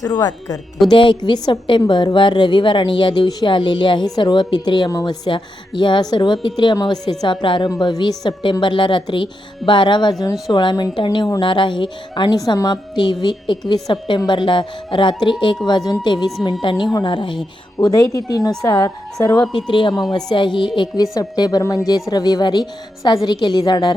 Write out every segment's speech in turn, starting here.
सुरुवात करते. उद्या एकवीस सप्टेंबर वार रविवार आणि या दिवशी आलेली आहे सर्व पित्री अमावस्या. या सर्व पित्री अमावस्येचा प्रारंभ वीस सप्टेंबरला रात्री बारा वाजून सोळा मिनिटांनी होणार आहे आणि समाप्ती वी एकवीस सप्टेंबरला रात्री एक वाजून तेवीस मिनिटांनी होणार आहे. उदय तिथीनुसार सर्व पित्री अमावस्या ही एकवीस सप्टेंबर म्हणजेच रविवारी साजरी केली जाणार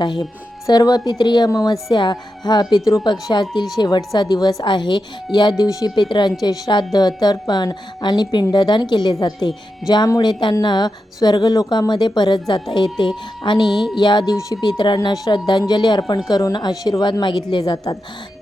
आहे. सर्व पितृ अमावस्या हा पितृपक्षातील शेवटचा दिवस आहे. या दिवशी पितरांचे श्राद्ध तर्पण आणि पिंडदान केले जाते ज्यामुळे त्यांना स्वर्गलोकामध्ये परत जाता येते आणि या दिवशी पितरांना श्रद्धांजली अर्पण करून आशीर्वाद मागितले जातात.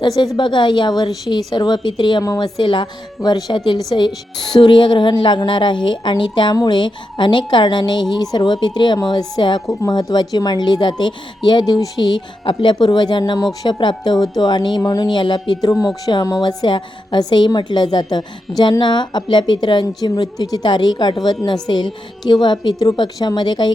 तसेच बघा यावर्षी सर्व पितृ अमावस्येला वर्षातील से सूर्यग्रहण लागणार आहे आणि त्यामुळे अनेक कारणाने ही सर्व पितृ अमावस्या खूप महत्त्वाची मानली जाते. या दिवशी आपल्या पूर्वजांना मोक्ष प्राप्त होतो आणि म्हणून याला पितृमोक्ष अमावस्या असेही म्हटलं जातं. ज्यांना आपल्या पितरांची मृत्यूची तारीख आठवत नसेल किंवा पितृपक्षामध्ये काही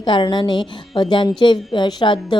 कारणाने ज्यांचे श्राद्ध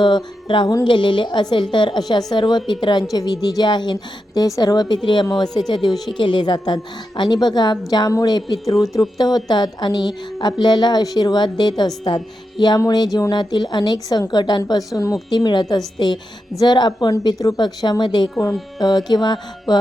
राहून गेलेले असेल तर अशा सर्व पितरांचे विधी जे आहेत ते सर्व पितृ अमावस्येच्या दिवशी केले जातात. आणि बघा ज्यामुळे पितृ तृप्त होतात आणि आपल्याला आशीर्वाद देत असतात. यामुळे जीवनातील अनेक संकटांपासून मुक्ती मिळत असते. जर आपण पितृपक्षामध्ये कोण किंवा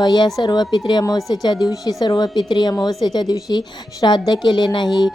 या सर्व पितृ अमावस्येच्या दिवशी सर्व पितृ अमावस्येच्या दिवशी श्राद्ध केले नाही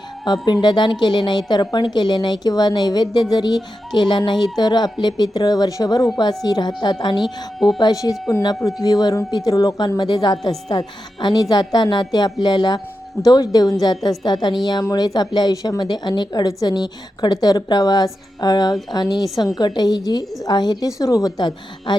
पिंडदान केले नाही तर्पण केले नाही किंवा नैवेद्य जरी केला नाही तर आपले पितृ वर्षभर उपाशी राहतात आणि उपाशीच पुन्हा पृथ्वीवरून पितृलोकांमध्ये जात असतात. आणि जाताना ते आपल्याला दोष देऊन जात असतात आणि यामुळेच आपल्या आयुष्यामध्ये अनेक अडचणी खडतर प्रवास आणि संकटही जी आहे ती सुरू होतात.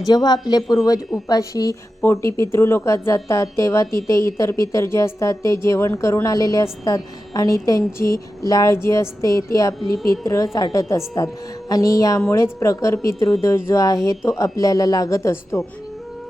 जेव्हा आपले पूर्वज उपाशी पोटी पितृलोकात जातात तेव्हा तिथे इतर पितर जे असतात ते जेवण करून आलेले असतात आणि त्यांची लाळ जी असते ती आपली पित्र चाटत असतात. आणि यामुळेच प्रखर पितृदोष जो आहे तो आपल्याला लागत असतो.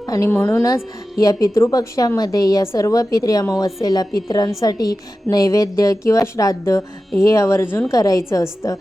आणि म्हणूनच या पितृपक्षामध्ये या सर्व पितृ अमावस्येला पितरांसाठी नैवेद्य किंवा श्राद्ध हे आवर्जून करायचं असतं.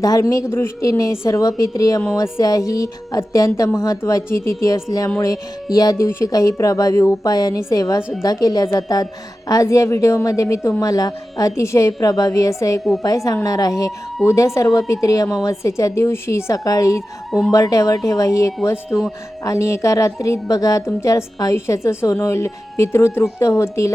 धार्मिक दृष्टीने सर्व पितृ अमावस्या ही अत्यंत महत्त्वाची तिथी असल्यामुळे या दिवशी काही प्रभावी उपाय आणि सेवासुद्धा केल्या जातात. आज या व्हिडिओमध्ये मी तुम्हाला अतिशय प्रभावी असा एक उपाय सांगणार आहे. उद्या सर्व पितृ अमावस्येच्या दिवशी सकाळी उंबरट्यावर ठेवा ही एक वस्तू आणि एका रात्रीत बघा तुमच्या आयुष्याचं सोनं होईल पितृतृप्त होतील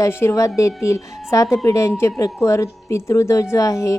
आशीर्वाद देतील. सात पिढ्यांचे प्रकार पितृदोष जो आहे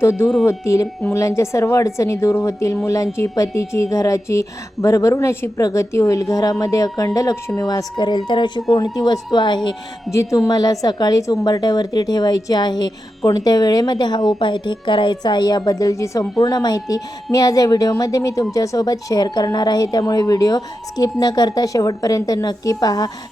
तो दूर होतील. मुलांच्या सर्व अडचणी दूर होतील. मुलांची पतीची घराची भरभरून अशी प्रगती होईल. घरामध्ये अखंड लक्ष्मी वास करेल. तर अशी कोणती वस्तू आहे जी तुम्हाला सकाळीच उंबरट्यावरती ठेवायची आहे? कोणत्या वेळेमध्ये हा उपाय ठीक करायचा आहे? याबद्दलची संपूर्ण माहिती मी आज या व्हिडिओमध्ये मी तुमच्यासोबत शेअर करणार आहे. त्यामुळे व्हिडिओ स्किप न करता शेवटपर्यंत नक्की पहा.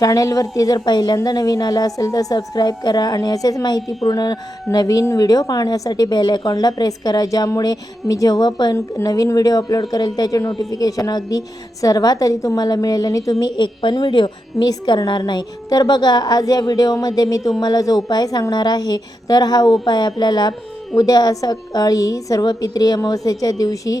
चॅनलवरती जर जर पहिल्यांदा नवीन आला असेल तर सबस्क्राईब करा आणि असेच माहितीपूर्ण नवीन व्हिडिओ पाहण्यासाठी बेल आयकॉनला प्रेस करा ज्यामुळे मी जेव्हा पण नवीन व्हिडिओ अपलोड करेल त्याचे नोटिफिकेशन अगदी सर्वात आधी तुम्हाला मिळेल आणि तुम्ही एक पण व्हिडिओ मिस करणार नाही. तर बघा आज या व्हिडिओमध्ये मी तुम्हाला जो उपाय सांगणार आहे तर हा उपाय आपल्याला उद्या सकाळी सर्व पित्री अमावस्येच्या दिवशी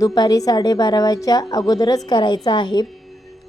दुपारी साडेबारा वाजच्या अगोदरच करायचा आहे.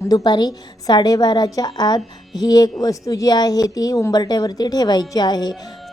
दुपारी साडेबाराच्या आत ही एक वस्तू जी आहे ती उंबरट्यावरती ठेवायची आहे.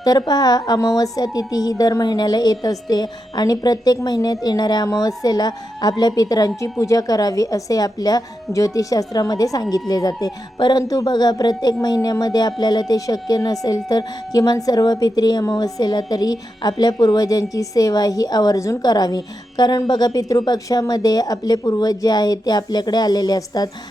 तर पहा अमावस्या तिथी ही दर महिन्याला येत असते आणि प्रत्येक महिन्यात येणाऱ्या अमावस्येला आपल्या पितरांची पूजा करावी असे आपल्या ज्योतिषशास्त्रामध्ये सांगितले जाते. परंतु बघा प्रत्येक महिन्यामध्ये आपल्याला ते शक्य नसेल तर किमान सर्व पितरी अमावस्येला तरी आपल्या पूर्वजांची सेवा ही आवर्जून करावी. कारण बघा पितृपक्षामध्ये आपले पूर्वज जे आहेत ते आपल्याकडे आलेले असतात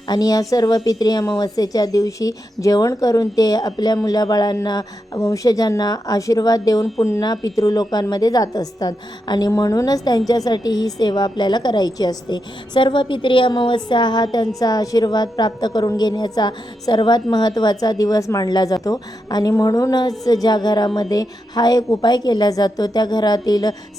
आणि या सर्व पितृ अमावस्येच्या दिवशी जेवण करून ते आपल्या मुलाबाळांना वंशजांना आशीर्वाद देऊन पुन्हा पितृलोकांमध्ये जात असतात. आणि म्हणूनच त्यांच्यासाठी ही सेवा आपल्याला करायची असते. सर्व पितरी अमावस्या हा त्यांचा आशीर्वाद प्राप्त करून घेण्याचा सर्वात महत्त्वाचा दिवस मानला जातो. आणि म्हणूनच ज्या घरामध्ये हा एक उपाय केला जातो त्या घरातील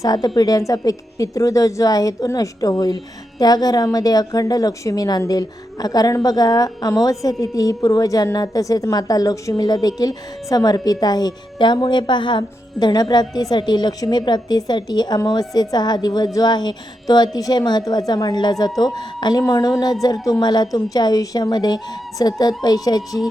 सात पिढ्यांचा पिक पितृदोष जो आहे तो नष्ट होईल. त्या घरामध्ये अखंड लक्ष्मी नांदेल. कारण बघा अमावस्या तिथी ही पूर्वजांना तसेच माता लक्ष्मीला देखील समर्पित आहे. त्यामुळे पहा धनप्राप्तीसाठी लक्ष्मीप्राप्तीसाठी अमावस्येचा हा दिवस जो आहे तो अतिशय महत्त्वाचा मानला जातो. आणि म्हणूनच जर तुम्हाला तुमच्या आयुष्यामध्ये सतत पैशाची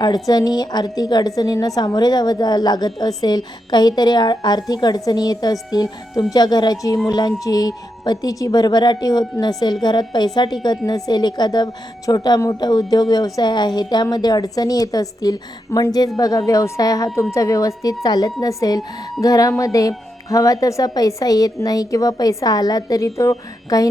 अडचणी आर्थिक अडचणींना सामोरे जावं जा लागत असेल काहीतरी आ आर्थिक अडचणी येत असतील तुमच्या घराची मुलांची पतीची भरभराटी होत नसेल घरात पैसा टिकत नसेल एखादा छोटा मोठा उद्योग व्यवसाय आहे त्यामध्ये अडचणी येत असतील म्हणजेच बघा व्यवसाय हा तुमचा व्यवस्थित चालत नसेल घरामध्ये हवा तसा पैसा येत नाही किंवा पैसा आला तरी तो काही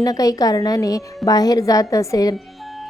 ना काही कारणाने बाहेर जात असेल.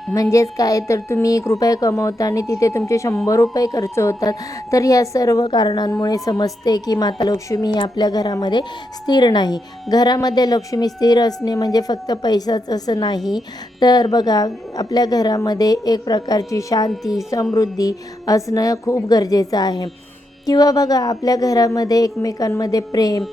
म्हणजेच काय? तर तुम्ही एक रुपये कमवता आणि तिथे तुमचे शंभर रुपये खर्च होतात. तर या सर्व कारणांमुळे समजते की माता लक्ष्मी आपल्या घरामध्ये स्थिर नाही. घरामध्ये लक्ष्मी स्थिर असणे म्हणजे फक्त पैसाच असं नाही. तर बघा आपल्या घरामध्ये एक प्रकारची शांती समृद्धी असणं खूप गरजेचं आहे. किंवा बघा आपल्या घरामध्ये एकमेकांमध्ये प्रेम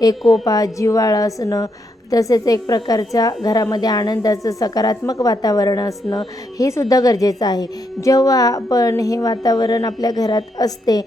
एकोपा जिव्हाळा असणं तसेच एक प्रकारच्या घरामध्ये आनंदाचं सकारात्मक वातावरण असणं हे सुद्धा गरजेचं आहे. जेव्हा आपण हे वातावरण आपल्या घरात असते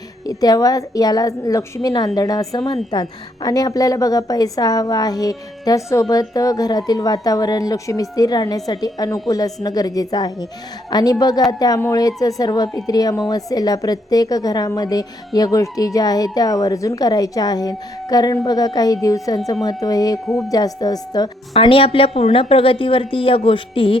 तेव्हा याला लक्ष्मी नांदणं असं म्हणतात. आणि आपल्याला बघा पैसा हवा आहे त्याचसोबत घरातील वातावरण लक्ष्मी स्थिर राहण्यासाठी अनुकूल असणं गरजेचं आहे. आणि बघा त्यामुळेच सर्व पित्री अमावस्येला प्रत्येक घरामध्ये या गोष्टी ज्या आहेत त्या आवर्जून करायच्या आहेत. कारण बघा काही दिवसांचं महत्त्व हे खूप जास्त असतं आणि आपल्या पूर्ण प्रगतीवरती या गोष्टी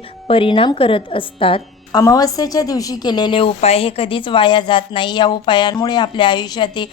परिणाम करत असतात. अमावस्येच्या दिवशी केलेले उपाय हे कधीच वाया जात नाही. या उपायांमुळे आपल्या आयुष्यातील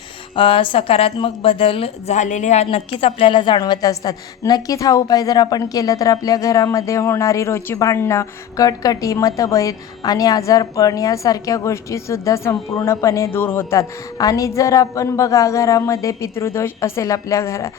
सकारात्मक बदल झालेले नक्कीच आपल्याला जाणवत असतात. नक्कीच हा उपाय जर आपण केला तर आपल्या घरामध्ये होणारी रोजची भांडणं कटकटी मतभेद आणि आजारपण यासारख्या गोष्टीसुद्धा संपूर्णपणे दूर होतात. आणि जर आपण बघा घरामध्ये पितृदोष असेल आपल्या घरा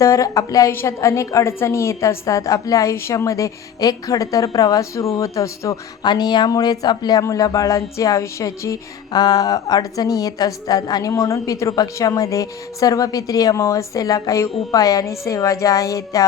तर आपल्या आयुष्यात अनेक अडचणी येत असतात. आपल्या आयुष्यामध्ये एक खडतर प्रवास सुरू होत असतो आणि यामुळेच आपल्या मुलाबाळांची आयुष्याची अडचणी येत असतात. आणि म्हणून पितृपक्षामध्ये सर्व पितरी अमावस्येला काही उपाय आणि सेवा ज्या आहेत त्या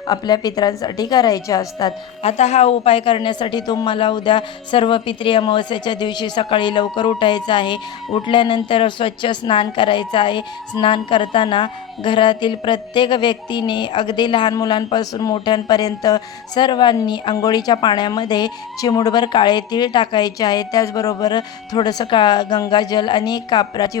आपल्या पितरांसाठी करायच्या असतात. आता हा उपाय करण्यासाठी तुम्हाला उद्या सर्व पितरी अमावस्येच्या दिवशी सकाळी लवकर उठायचं आहे. उठल्यानंतर स्वच्छ स्नान करायचं आहे. स्नान करताना घरातील प्रत्येक व्यक्तीने अगदी लहान मुलांपासून मोठ्यांपर्यंत सर्वांनी आंघोळीच्या पाण्यामध्ये चिमुडभर काळे तीळ टाकायचे आहे. त्याचबरोबर थोडंसं का गंगाजल आणि कापराची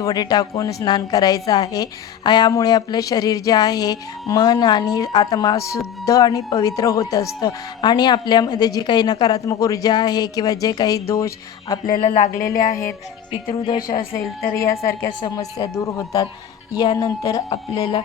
वडी टाकून स्नान करायचं आहे. यामुळे आपलं शरीर जे आहे मन आणि आत्मा शुद्ध आणि पवित्र होत असतं. आणि आपल्यामध्ये जी काही नकारात्मक ऊर्जा आहे किंवा जे काही दोष आपल्याला लागलेले आहेत पितृदोष असेल तर यासारख्या समस्या दूर होतात. यानंतर आपल्याला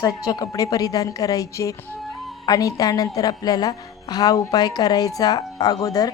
स्वच्छ कपडे परिधान करायचे आणि त्यानंतर आपल्याला हा उपाय करायचा अगोदर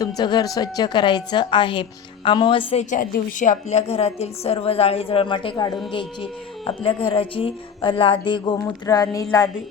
तुमचं घर स्वच्छ करायचं आहे. अमावस्येच्या दिवशी आपल्या घरातील सर्व जाळी जळमाटे काढून घ्यायची. आपल्या घराची लादी गोमूत्र आणि लादी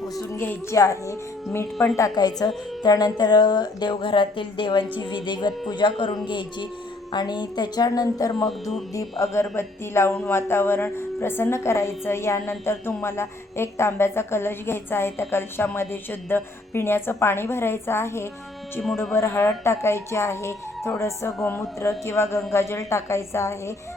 पुसून घ्यायची आहे. मीठ पण टाकायचं. त्यानंतर देवघरातील देवांची विधिवत पूजा करून घ्यायची. आणि त्याच्यानंतर मग धूप दीप अगरबत्ती लावून वातावरण प्रसन्न करायचं. यानंतर तुम्हाला एक तांब्याचा कलश घ्यायचा आहे. त्या कलशामध्ये शुद्ध पिण्याचं पाणी भरायचं आहे. चिमुडभर हळद टाकायची आहे. थोडंसं गोमूत्र किंवा गंगाजल टाकायचं आहे.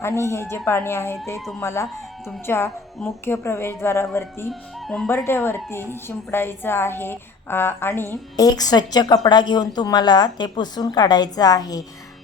आणि हे जे पाणी आहे ते तुम्हाला तुमच्या मुख्य प्रवेशद्वारावरती उंबरट्यावरती शिंपडायचं आहे. आणि एक स्वच्छ कपडा घेऊन तुम्हाला ते पुसून काढायचं आहे.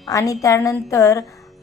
आणि त्यानंतर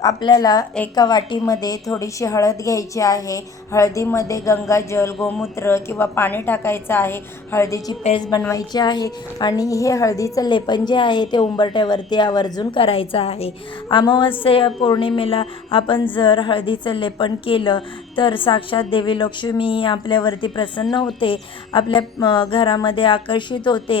आपल्याला एका वाटीमध्ये थोडीशी हळद घ्यायची आहे. हळदीमध्ये गंगाजल गोमूत्र किंवा पाणी टाकायचं आहे. हळदीची पेस्ट बनवायची आहे आणि हे हळदीचं लेपन जे आहे ते उंबरट्यावरती आवर्जून करायचं आहे. अमावस्या पौर्णिमेला आपण जर हळदीचं लेपन केलं तर साक्षात देवी लक्ष्मी ही आपल्यावरती प्रसन्न होते आपल्या घरामध्ये आकर्षित होते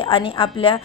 आणि आपल्या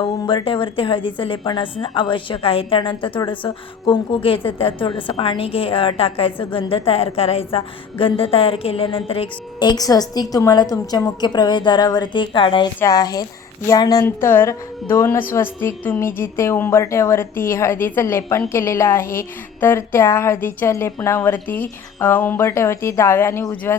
उंबरट्यावरती हळदीचं लेपण असणं आवश्यक आहे. त्यानंतर थोडंसं कुंकू घ्यायचं त्यात थोडंसं पाणी घे टाकायचं गंध तयार करायचा. गंध तयार केल्यानंतर एक एक स्वस्तिक तुम्हाला तुमच्या मुख्य प्रवेशद्वारावरती काढायचे आहेत. यानंतर दोन स्वस्तिक तुम्ही जिथे उंबरट्यावरती हळदीचं लेपन केलेलं आहे तर त्या हळदीच्या लेपणावरती उंबरट्यावरती डाव्या आणि उजव्या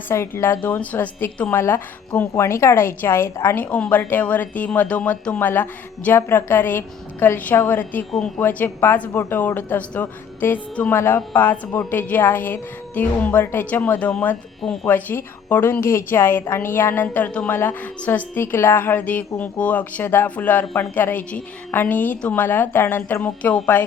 साईडला दोन स्वस्तिक तुम्हाला कुंकवाणी काढायचे आहेत आणि उंबरट्यावरती मधोमध तुम्हाला ज्या प्रकारे कलशावरती कुंकवाचे पाच बोटं ओढत असतो तेच तुम्हाला पाच बोटे जी आहेत ती उंबरठ्याच्या मधोमध कुंकवाची ओढून घ्यायची आहेत. आणि यानंतर तुम्हाला स्वस्तिकला हळदी कुंकू अक्षदा फुलं अर्पण करायची. आणि तुम्हाला त्यानंतर मुख्य उपाय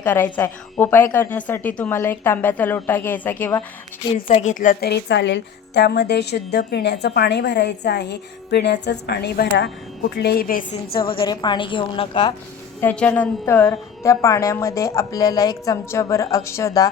करायचा आहे. उपाय करण्यासाठी तुम्हाला एक तांब्याचा लोटा घ्यायचा किंवा स्टीलचा घेतला तरी चालेल. त्यामध्ये शुद्ध पिण्याचं पाणी भरायचं आहे. पिण्याचंच पाणी भरा. कुठलेही बेसिनचं वगैरे पाणी घेऊ नका. त्याच्यानंतर त्या पाण्यामध्ये आपल्याला एक चमचाभर अक्षदा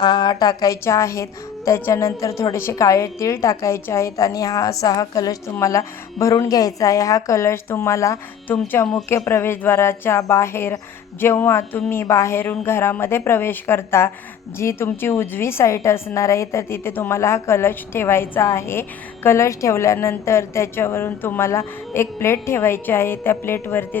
टाकायच्या आहेत. त्याच्यानंतर थोडेसे काळे तीळ टाकायचे आहेत आणि हा असा हा कलश तुम्हाला भरून घ्यायचा आहे. हा कलश तुम्हाला तुमच्या मुख्य प्रवेशद्वाराच्या बाहेर जेव्हा तुम्ही बाहेरून घरामध्ये प्रवेश करता जी तुमची उजवी साईट असणार आहे तर तिथे तुम्हाला हा कलश ठेवायचा आहे. कलश ठेवल्यानंतर त्याच्यावरून तुम्हाला एक प्लेट ठेवायची आहे. त्या प्लेटवरती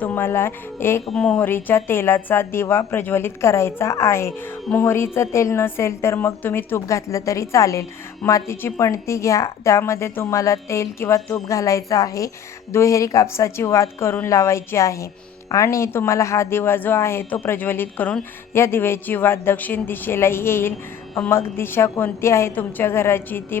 तुम्हाला एक मोहरीच्या तेलाचा दिवा प्रज्वलित करायचा आहे. मोहरीचं तेल नसेल तर मग तुम्ही तूप घातलं तरी चालेल. मातीची पणती घ्या. त्यामध्ये तुम्हाला तेल किंवा तूप घालायचं आहे. दुहेरी कापसाची वात करून लावायची आहे. आणि तुम्हाला हा दिवा जो आहे तो प्रज्वलित करून या दिव्याची वात दक्षिण दिशेला येईल. मग दिशा कोणती आहे तुमच्या घराची ती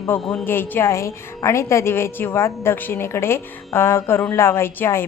बघून घ्यायची आहे. आणि त्या दिव्याची वात दक्षिणेकडे करून लावायची आहे.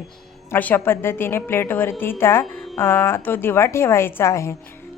अशा पद्धतीने प्लेटवरती त्या तो दिवा ठेवायचा आहे.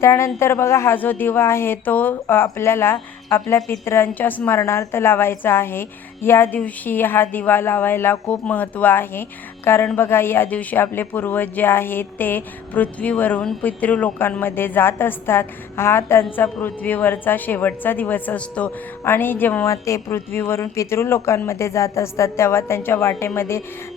त्यानंतर बघा हा जो दिवा आहे तो आपल्याला आपल्या पितरांच्या स्मरणार्थ लावायचा आहे. या दिवशी हा दिवा लावायला खूप महत्त्व आहे. कारण बघा या दिवशी आपले पूर्वज जे आहेत ते पृथ्वीवरून पितृलोकांमध्ये जात असतात. हा त्यांचा पृथ्वीवरचा शेवटचा दिवस असतो. आणि जेव्हा ते पृथ्वीवरून पितृलोकांमध्ये जात असतात तेव्हा त्यांच्या वाटेमध्ये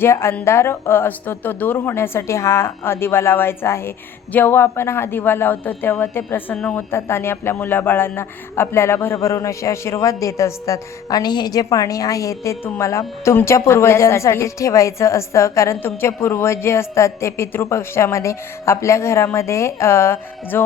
जे अंधार असतो तो दूर होण्यासाठी हा दिवा लावायचा आहे. जेव्हा आपण हा दिवा लावतो तेव्हा ते प्रसन्न होतात आणि आपल्या मुलाबाळांना आपल्याला भरभरून असे आशीर्वाद देत असतात. आणि हे जे पाणी आहे ते तुम्हाला तुमच्या पूर्वजांसाठी ठेवायचं असतं. कारण तुमचे पूर्वज जे असतात ते पितृपक्षामध्ये आपल्या घरामध्ये जो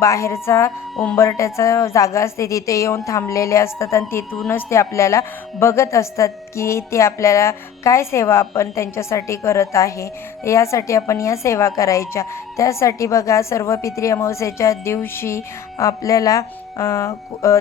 बाहेरचा उंबरट्याचा जागा असते तिथे येऊन थांबलेले असतात आणि तिथूनच ते आपल्याला बघत असतात की ते आपल्याला काय सेवा आपण त्यांच्यासाठी करत आहे. यासाठी आपण या सेवा करायच्या. त्यासाठी बघा सर्व पितृ अमावस्येच्या दिवशी आपल्याला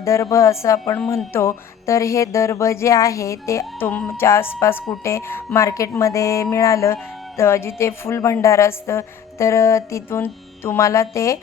दर्भ असं आपण म्हणतो. तर हे दर्ब जे आहे ते तुमच्या आसपास कुठे मार्केटमध्ये मिळालं तर जिथे फुल भंडार असतं तर तिथून तुम्हाला ते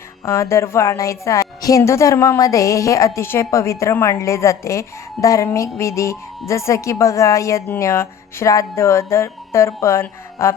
दर्ब आणायचं आहे. हिंदू धर्मामध्ये हे अतिशय पवित्र मानले जाते. धार्मिक विधी जसं की बघा यज्ञ श्राद्ध दर नंतर पण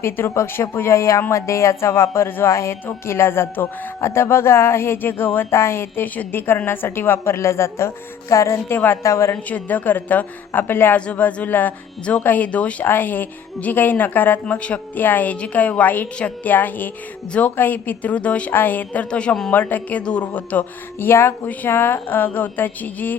पितृपक्ष पूजा यामध्ये याचा वापर जो आहे तो केला जातो. आता बघा हे जे गवत आहे ते शुद्धीकरणासाठी वापरलं जातं. कारण ते वातावरण शुद्ध करतं. आपल्या आजूबाजूला जो काही दोष आहे जी काही नकारात्मक शक्ती आहे जी काही वाईट शक्ती आहे जो काही पितृदोष आहे तर तो शंभर टक्के दूर होतो. या कुशा गवताची जी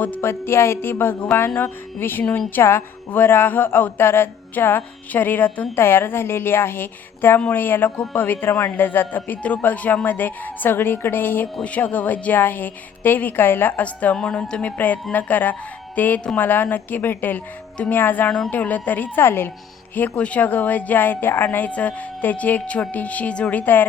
उत्पत्ती आहे ती भगवान विष्णूंच्या वराह अवतारात अवताराच्या शरीरातून तयार झालेली आहे. त्यामुळे याला खूप पवित्र मानलं जातं. पितृपक्षामध्ये सगळीकडे हे कुशगवत जे आहे. ते विकायला असतं. म्हणून तुम्ही प्रयत्न करा. ते तुम्हाला नक्की भेटेल. तुम्ही आज आणून ठेवलं तरी चालेल. हे कुशागवत जे आहे ते आणायचं त्याची एक छोटीशी जुडी तयार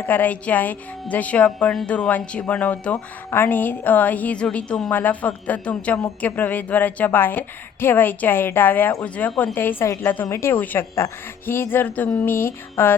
करायची आहे जशी आपण दुर्वांची बनवतो. आणि ही जुडी तुम्हाला फक्त तुमच्या मुख्य प्रवेशद्वाराच्या बाहेर ठेवायची आहे. डाव्या उजव्या कोणत्याही साईडला तुम्ही ठेवू शकता. ही जर तुम्ही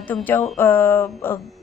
तुमच्या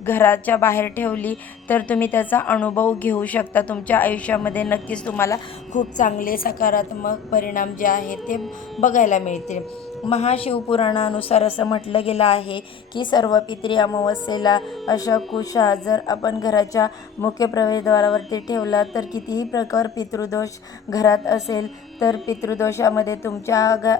घराच्या बाहेर ठेवली तर तुम्ही त्याचा अनुभव घेऊ शकता. तुमच्या आयुष्यामध्ये नक्कीच तुम्हाला खूप चांगले सकारात्मक परिणाम जे आहेत ते बघायला मिळतील. महाशिवपुराणानुसार असं म्हटलं गेलं आहे की सर्व पित्री अमावस्येला अशा कुशा जर आपण घराच्या मुख्य प्रवेशद्वारावरती ठेवला तर कितीही प्रकार पितृदोष घरात असेल तर पितृदोषामध्ये तुमच्या ग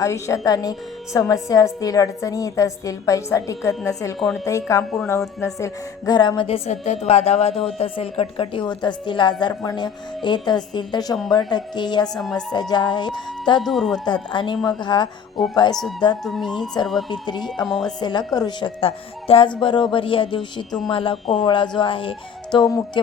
आयुष्यात अनेक समस्या असतील अडचणी येत असतील पैसा टिकत नसेल कोणतंही काम पूर्ण होत नसेल घरामध्ये सतत वादावाद होत असेल कटकटी होत असतील आजारपण येत असतील तर शंभर टक्के या समस्या ज्या आहेत त्या दूर होतात. आणि मग हा उपायसुद्धा तुम्ही सर्व पित्री अमावस्येला करू शकता. त्याचबरोबर या दिवशी तुम्हाला कोहळा जो आहे तो मुख्य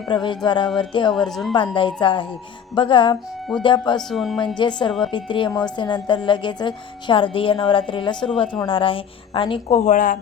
प्रवेशद्वारावरती आवर्जून बांधायचा आहे. बघा उद्यापासून म्हणजे सर्व पित्री अमावस्येनंतर लगेच शारदीय नवरात्रीला सुरुवात होणार आहे आणि कोहळा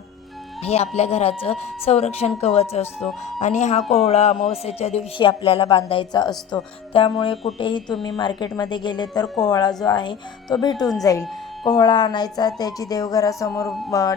हे आपल्या घराचं संरक्षण कवच असतो आणि हा कोहळा अमावस्येच्या दिवशी आपल्याला बांधायचा असतो. त्यामुळे कुठेही तुम्ही मार्केटमध्ये गेले तर कोहळा जो आहे तो भेटून जाईल. कोहळा आणायचा त्याची देवघरासमोर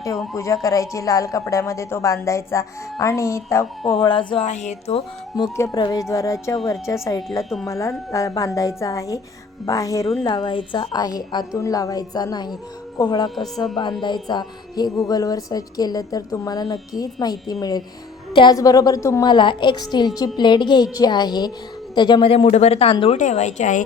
ठेवून पूजा करायची लाल कपड्यामध्ये तो बांधायचा आणि त्या कोहळा जो आहे तो मुख्य प्रवेशद्वाराच्या वरच्या साईडला तुम्हाला बांधायचा आहे. बाहेरून लावायचा आहे आतून लावायचा नाही. कोहळा कसं बांधायचा हे गुगलवर सर्च केलं तर तुम्हाला नक्कीच माहिती मिळेल. त्याचबरोबर तुम्हाला एक स्टीलची प्लेट घ्यायची आहे. त्याच्यामध्ये मुठभर तांदूळ ठेवायचे आहे.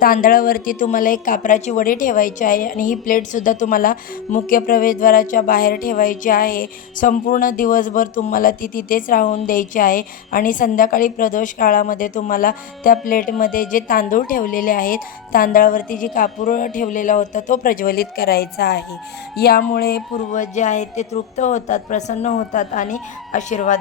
तांदळावरती तुम्हाला एक कापराची वडी ठेवायची आहे आणि ही प्लेटसुद्धा तुम्हाला मुख्य प्रवेशद्वाराच्या बाहेर ठेवायची आहे. संपूर्ण दिवसभर तुम्हाला ती तिथेच राहून द्यायची आहे आणि संध्याकाळी प्रदोष काळामध्ये तुम्हाला त्या प्लेटमध्ये जे तांदूळ ठेवलेले आहेत तांदळावरती जी कापूर ठेवलेला होता तो प्रज्वलित करायचा आहे. यामुळे पूर्वज जे आहेत ते तृप्त होतात प्रसन्न होतात आणि आशीर्वाद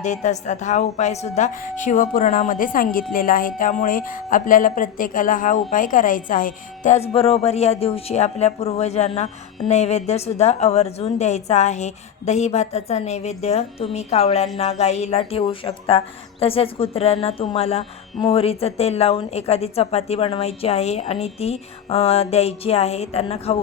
देत असतात. हा उपायसुद्धा शिवपुराणामध्ये सांगितलेला आहे. त्यामुळे आपल्याला प्रत्येकाला हा उपाय करायचा आहे. त्याचबरोबर या दिवशी आपल्या पूर्वजांना नैवेद्यसुद्धा आवर्जून द्यायचा आहे. दही भाताचा नैवेद्य तुम्ही कावळ्यांना गाईला ठेवू शकता. तसेच कुत्र्यांना तुम्हाला मोहरीचं तेल लावून एखादी चपाती बनवायची आहे आणि ती द्यायची आहे त्यांना खाऊ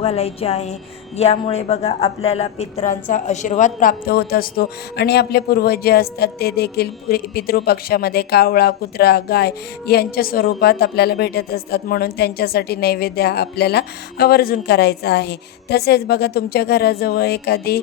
घालायची आहे. यामुळे बघा आपल्याला पितरांचा आशीर्वाद प्राप्त होत असतो. आणि आपले पूर्वज जे असतात ते देखील पितृपक्षामध्ये कावळा कुत्रा गाय यांच्या स्वरूपात आपल्याला भेटत असतात. म्हणून त्यांच्यासाठी नैवेद्य हा आपल्याला आवर्जून करायचा आहे. तसेच बघा तुमच्या घराजवळ एखादी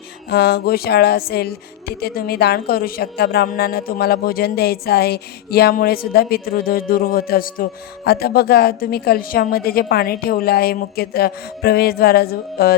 गोशाळा असेल तिथे तुम्ही दान करू शकता. ब्राह्मणांना तुम्हाला भोजन द्यायचं आहे. यामुळे सुद्धा पितृदोष दूर होत असतो. आता बघा तुम्ही कलशामध्ये जे पाणी ठेवलं आहे मुख्य प्रवेशद्वारा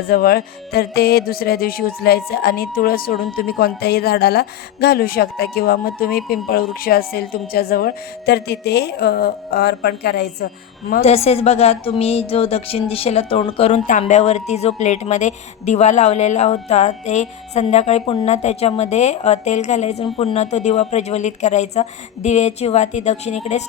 जवळ तर ते दुसऱ्या दिवशी उचलायचं आणि तुळस सोडून तुम्ही कोणत्याही झाडाला घालू शकता किंवा मग तुम्ही पिंपळ वृक्ष असेल तुमच्याजवळ तर तिथे अर्पण करायचं. मग? तसेच बघा तुम्ही जो दक्षिण दिशेला तोंड करून तांब्यावरती जो प्लेटमध्ये दिवा लावलेला होता ते संध्याकाळी पुन्हा त्याच्यामध्ये तेल घालायचं आणि पुन्हा तो दिवा प्रज्वलित करायचा. दिव्याची वाती दक्षिणेकडेच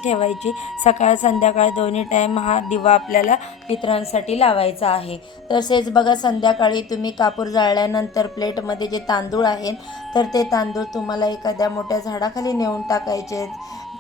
ठेवायची. सकाळ संध्याकाळ दोन्ही टाईम हा दिवा आपल्याला पितरांसाठी लावायचा आहे. तसेच बघा संध्याकाळी तुम्ही कापूर जाळल्यानंतर प्लेटमध्ये जे तांदूळ आहेत तर ते तांदूळ तुम्हाला एखाद्या मोठ्या झाडाखाली नेऊन टाकायचे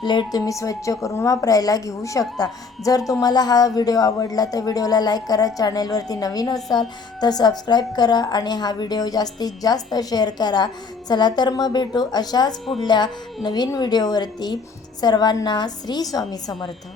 प्लेट तुम्ही स्वच्छ करून वापरायला घेऊ शकता. जर तुम्हाला हा व्हिडिओ आवडला तर व्हिडिओला लाईक करा चॅनेलवरती नवीन असाल तर सबस्क्राईब करा आणि हा व्हिडिओ जास्तीत जास्त शेअर करा. चला तर मग भेटू अशाच पुढल्या नवीन व्हिडिओवरती. सर्वांना श्री स्वामी समर्थ.